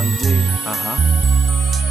Uh huh.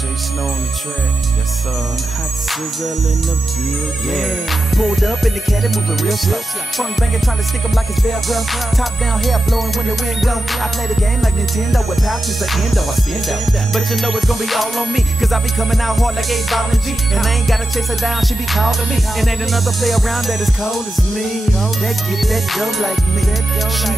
Jay Snow on the track. Yes, sir. Hot sizzle in the building. Yeah. Pulled up in the caddy, moving real slow. Trunk banging, trying to stick 'em like it's Velcro. Top down, hair blowing when the wind blow. I play the game like Nintendo with pouches of endo. I spin out. But you know it's gonna be all on me. Cause I be coming out hard like a ball and G. And I ain't gotta chase her down, she be calling me. And ain't another play around that is cold as me. That get that dough like me. She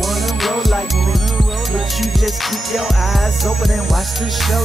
wanna roll like me. But you just keep your eyes open and watch the show.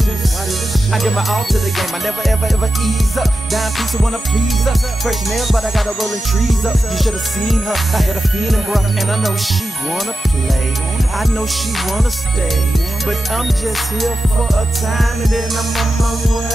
I give my all to the game. I never ever ever ease up. Dime piece who wanna please us. Fresh nails, but I got her rolling trees up. You should've seen her. I had a feeling, bro. And I know she wanna play. I know she wanna stay. But I'm just here for a time and then I'm on my way.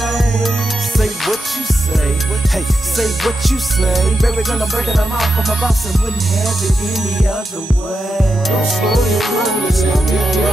What you say. Hey, say what you say. Baby, gonna break it, I'm off for my boss and wouldn't have it any other way. Don't slow your roll, it's gonna get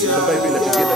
The baby, let me get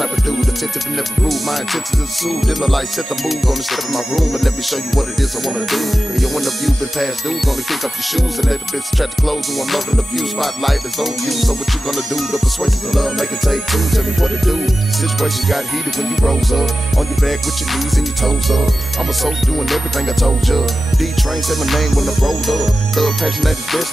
type of dude. Attentive and never rude. My intentions is to soothe. Dim the light, set the mood. Gonna step in my room and let me show you what it is I wanna do. And window view been past due. Gonna kick off your shoes and let the bitch try to close. Who I'm loving the view. Spotlight is on you. So what you gonna do? The persuasions of love make it take two. Tell me what it do. Situation got heated when you rose up. On your back with your knees and your toes up. I'm a soldier doing everything I told ya. Dee Train said my name when I rolled up. Thug passion at his best,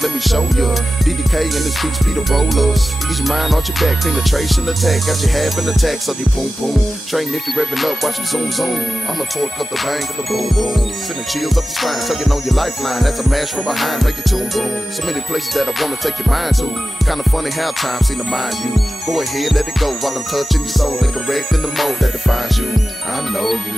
let me show ya. DDK and his be the rollers. Ease your mind on your back, penetration attack. Got you half an so you boom boom. Trainifty revving up, watch him zoom zoom. I'ma torque up the bang for the boom boom. Sending chills up the spine, tugging on your lifeline. That's a mash from behind, make it tune boom. So many places that I wanna take your mind to. Kinda funny how time seem to mind you. Go ahead, let it go while I'm touching your soul and correcting the mode that defines you. I know you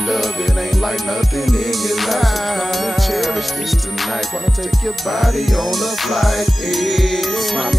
love it, ain't like nothing in your life. So come and cherish this tonight. Wanna take your body on a flight. It's my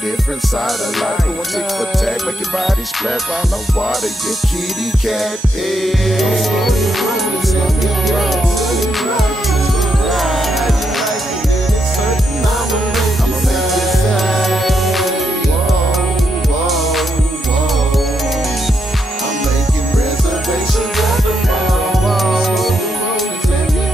different side of life. Go and tick for tack, make your body splash while I water your kitty cat. Hey.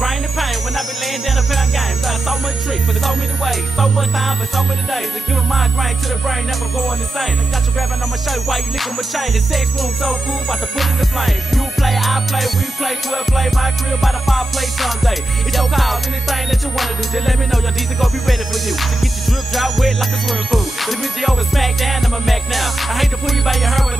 Brain and Pain when I be laying down a pound game. Got so much tricks, but so many ways, so much time, for so many days. To give a migraine to the brain, never going insane. I got you grabbing on my shirt while you licking my chain. The sex room so cool, about to put in the flame. You play, I play, we play, 12 play, my crib by the fireplace someday. It's your call, anything that you wanna do, just let me know. Your D's gonna be ready for you. To get your drip drop wet like a swimming pool. The you over smack down, I'm a Mac now. I hate to pull you by your hair,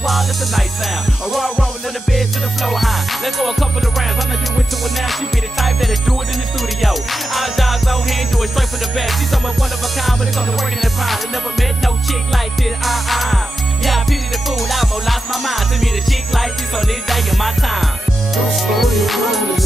a it's a nice sound. A raw rolling in the bed to the floor high. Let's go a couple of rounds, I know you went it to her now. She be the type that'll do it in the studio. Eyes, eyes on hand, do it straight for the best. She's someone one of a kind when it comes to working the prime. I never met no chick like this, uh uh. Yeah, I pity the fool, I almost lost my mind. To meet a chick like this on this day of my time. Don't slow your rollin'.